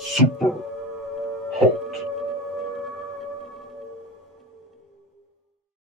super hot.